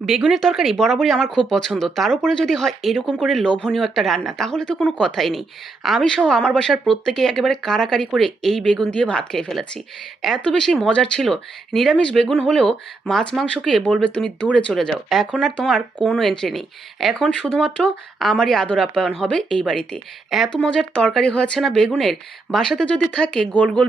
বেগুনের তরকারি বরাবরই আমার খুব পছন্দ। তার উপরে যদি হয় এরকম করে লোভনীয় একটা রান্না, তাহলে তো কোনো কথাই নেই। আমি সহ আমার বাসার প্রত্যেকে একেবারে কাড়াকাড়ি করে এই বেগুন দিয়ে ভাত খেয়ে ফেলেছি। এত বেশি মজার ছিল, নিরামিষ বেগুন হলেও মাছ-মাংসকে বলবে, "তুমি দূরে চলে যাও। এখন আর তোমার কোনো এন্ট্রি নেই। এখন শুধুমাত্র আমারই আদর আপ্যায়ন হবে এই বাড়িতে।" এত মজার তরকারি হয়েছে না বেগুনের, বাসাতে যদি থাকে গোল, গোল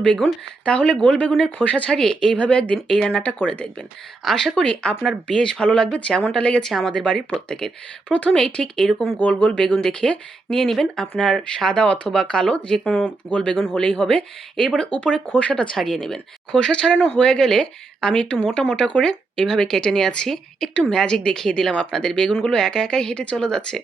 বেগুন, তাহলে গোল বেগুনের খোসা ছাড়িয়ে এইভাবে একদিন এই রান্নাটা করে দেখবেন। আশা করি আপনার বেশ ভালো লাগবে যেমনটা লেগেছে আমাদের বাড়ির প্রত্যেকের। প্রথমেই ঠিক এরকম গোল গোল বেগুন দেখে নিয়ে নেবেন আপনার সাদা অথবা কালো যে কোনো গোল বেগুন হলেই হবে। এরপরে উপরে খোসাটা ছাড়িয়ে নেবেন। খোসা ছাড়ানো হয়ে গেলে আমি একটু মোটা মোটা করে এভাবে কেটে নিয়েছি একটু ম্যাজিক দেখিয়ে দিলাম আপনাদের। বেগুনগুলো একা একাই হেঁটে চলে যাচ্ছে।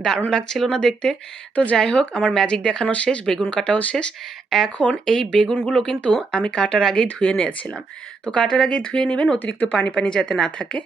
দারুণ লাগছিল না দেখতে। তো যাই হোক, আমার ম্যাজিক দেখানো শেষ, বেগুন কাটাও শেষ। এখন এই বেগুনগুলো কিন্তু আমি কাটার আগেই ধুয়ে নিয়েছিলাম। তো কাটার আগেই ধুয়ে নেবেন, অতিরিক্ত পানি পানি যাতে না থাকে।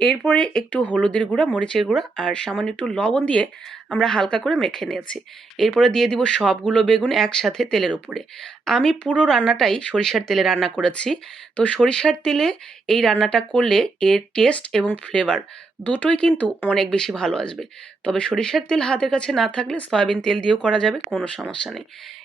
এরপরে একটু হলুদের গুঁড়া, মরিচের গুঁড়া আর সামান্য একটু লবণ দিয়ে আমরা হালকা করে মেখে নিয়েছি। এরপরে দিয়ে দিব সবগুলো বেগুন একসাথে তেলের উপরে। আমি পুরো রান্নাটাই সরিষার তেলে রান্না করেছি। তো সরিষার তেলে এই রান্নাটা করলে এর টেস্ট এবং ফ্লেভার দুটোই কিন্তু অনেক বেশি ভালো আসবে। তবে সরিষার তেল হাতের কাছে না থাকলে সয়াবিন তেল দিয়েও করা যাবে, কোনো সমস্যা নেই।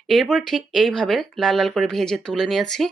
এরপরে ঠিক এইভাবে লাল লাল করে ভেজে তুলে নিয়েছি।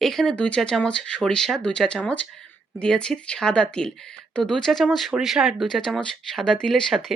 এখানে দুই চা চামচ সরিষা, দুই চা চামচ দিয়েছি সাদা তিল। তো দুই চা চামচ সরিষা আর দুই চা চামচ সাদা তিলের সাথে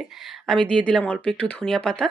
আমি দিয়ে দিলাম অল্প একটু ধনিয়া পাতা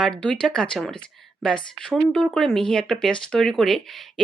আর দুইটা কাঁচামরিচ। ব্যাস, সুন্দর করে মিহি একটা পেস্ট তৈরি করে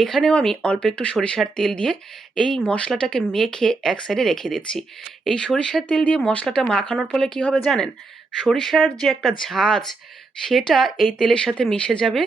এখানেও আমি অল্প একটু সরিষার তেল দিয়ে এই মশলাটাকে মেখে এক সাইডে রেখে দিচ্ছি। এই সরিষার তেল দিয়ে মশলাটা মাখানোর ফলে কি হবে জানেন? সরিষার যে একটা ঝাঁজ, সেটা এই তেলের সাথে মিশে যাবে,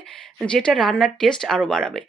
যেটা রান্নার টেস্ট আরও বাড়াবে।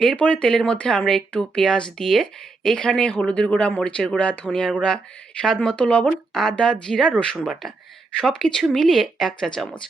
এরপরে তেলের মধ্যে আমরা একটু পেঁয়াজ দিয়ে এখানে হলুদের গুঁড়া, মরিচের গুঁড়া, ধনিয়ার গুঁড়া, স্বাদ মতো লবণ, আদা, জিরা, রসুন বাটা সব কিছু মিলিয়ে এক চা চামচ।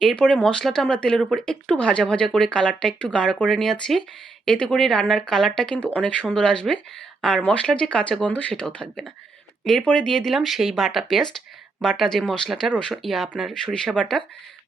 এরপরে মশলাটা আমরা তেলের উপর একটু ভাজা ভাজা করে কালারটা একটু গাঢ় করে নিয়েছি। এতে করে রান্নার কালারটা কিন্তু অনেক সুন্দর আসবে। আর মশলার যে কাঁচা গন্ধ সেটাও থাকবে না। এরপরে দিয়ে দিলাম সেই বাটা পেস্ট। বাটা যে মশলাটা, রসুন, ইয়া আপনার সরিষা বাটা,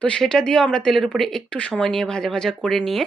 তো সেটা দিয়েও আমরা তেলের উপরে একটু সময় নিয়ে ভাজা ভাজা করে নিয়ে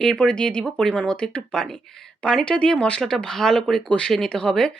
এরপরে দিয়ে দিব পরিমাণ মতো একটু পানি। পানিটা দিয়ে মশলাটা ভালো করে কষিয়ে নিতে হবে।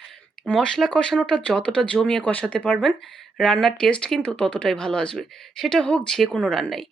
মশলা কষানোটা যতটা জমিয়ে কষাতে পারবেন, রান্নার টেস্ট কিন্তু ততটাই ভালো আসবে। সেটা হোক যে কোনো রান্নাই।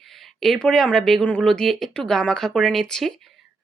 এরপরে আমরা বেগুনগুলো দিয়ে একটু গা মাখা করে নিচ্ছি।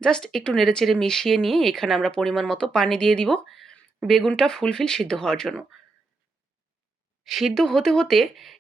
জাস্ট একটু নেড়েচেড়ে মিশিয়ে নিয়ে এখানে আমরা পরিমাণ মতো পানি দিয়ে দিব। বেগুনটা ফুলফিল সিদ্ধ হওয়ার জন্য। সিদ্ধ হতে হতে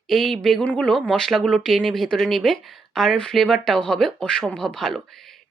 এই বেগুনগুলো মশলাগুলো টেনে ভেতরে নেবে আর এর ফ্লেভারটাও হবে অসম্ভব ভালো।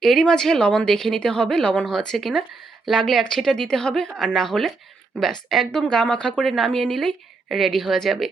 এরই মাঝে লবণ দেখে নিতে হবে, লবণ হয়েছে কিনা, লাগলে এক ছেটা দিতে হবে আর না হলে ব্যাস, একদম গা মাখা করে নামিয়ে নিলেই রেডি হয়ে যাবে।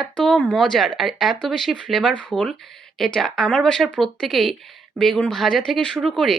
এত মজার আর এত বেশি ফ্লেভারফুল এটা আমার বাসার প্রত্যেকেই বেগুন ভাজা থেকে শুরু করে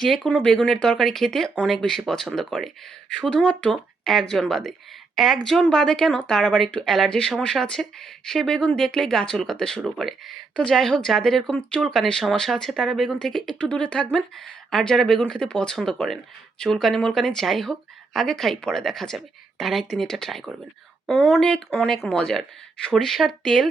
যে কোনো বেগুনের তরকারি খেতে অনেক বেশি পছন্দ করে। শুধুমাত্র একজন বাদে। একজন বাদে কেন? তার আবার একটু অ্যালার্জির সমস্যা আছে। সে বেগুন দেখলেই গা চুলকাতে শুরু করে। তো যাই হোক, যাদের এরকম চুলকানির সমস্যা আছে, তারা বেগুন থেকে একটু দূরে থাকবেন। আর যারা বেগুন খেতে পছন্দ করেন, চুলকানি মুলকানি যাই হোক, আগে খাই, পরে দেখা যাবে। তারা একদিন এটা ট্রাই করবেন। অনেক অনেক মজার। সরিষার তেল,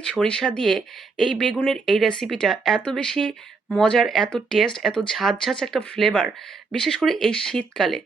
সরিষা দিয়ে এই বেগুনের এই রেসিপিটা এত বেশি মজার, এত টেস্ট এত ঝাঁঝ ঝাঁঝ একটা ফ্লেভার বিশেষ করে এই শীতকালে।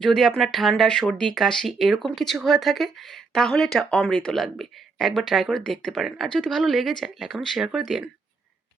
যদি আপনার ঠান্ডা, সর্দি, কাশি এরকম কিছু হয়ে থাকে, তাহলে এটা অমৃত লাগবে। একবার ট্রাই করে দেখতে পারেন। আর যদি ভালো লেগে যায় লাইক কমেন্ট শেয়ার করে দিন